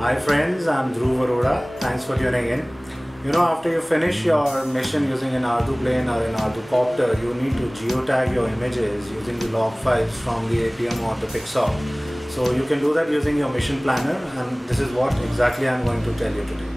Hi friends, I'm Dhruv Arora. Thanks for tuning in. You know, after you finish your mission using an Ardu plane or an Ardu copter, you need to geotag your images using the log files from the APM or the Pixhawk. So you can do that using your mission planner and this is what exactly I'm going to tell you today.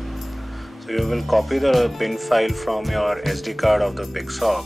So you will copy the bin file from your SD card of the Pixhawk.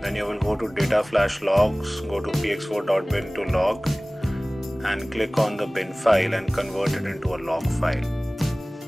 Then you will go to data flash logs, go to px4.bin to log and click on the bin file and convert it into a log file.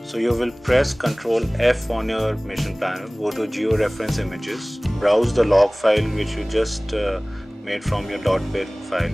So you will press Ctrl F on your mission planner, go to georeference images, browse the log file which you just uh, made from your .bin file.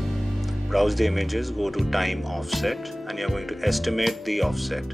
Browse the images, go to time offset and you're going to estimate the offset.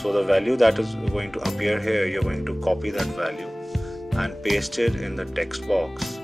So the value that is going to appear here, you're going to copy that value and paste it in the text box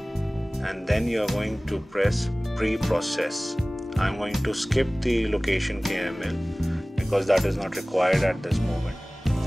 and then you're going to press pre-process I'm going to skip the location KML because that is not required at this moment.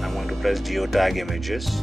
I'm going to press geotag images.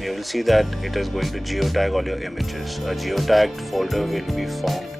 You will see that it is going to geotag all your images. A geotagged folder will be formed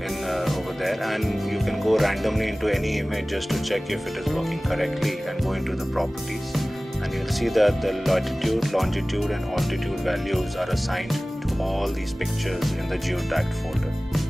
in uh, over there and you can go randomly into any image just to check if it is working correctly and go into the properties and you'll see that the latitude, longitude and altitude values are assigned to all these pictures in the geotagged folder.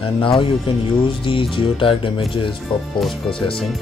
And now you can use these geotagged images for post processing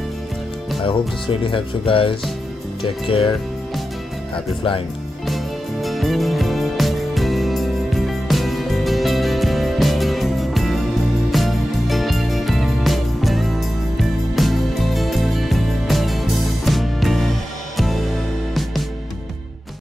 i hope this really helps you guys. Take care. Happy flying